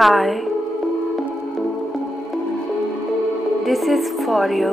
Hi, this is for you.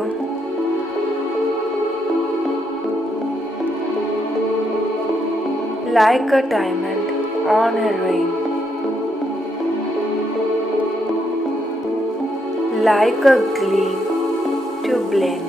Like a diamond on a ring, like a gleam to bling,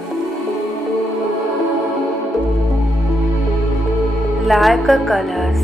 like a colors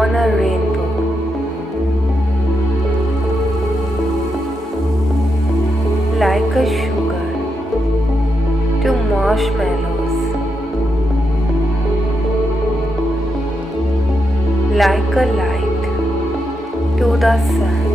on a rainbow. Sugar to marshmallows, like a light to the sun,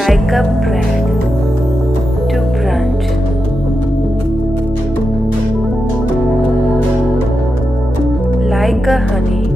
like a bread to brunch, like a honey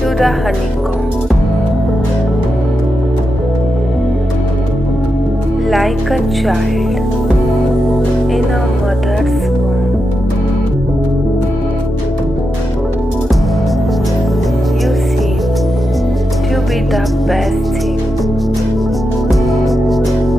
to the honeycomb. Like a child in a mother's womb. You seem to be the best thing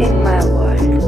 in my world,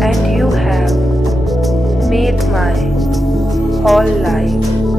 and you have made my whole life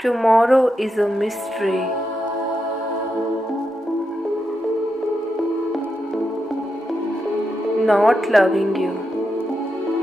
tomorrow is a mystery, not loving you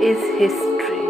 is history.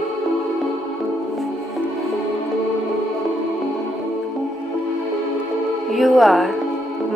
You are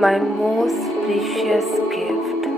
my most precious gift.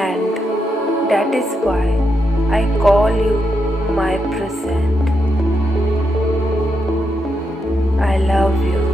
And that is why I call you my present. I love you.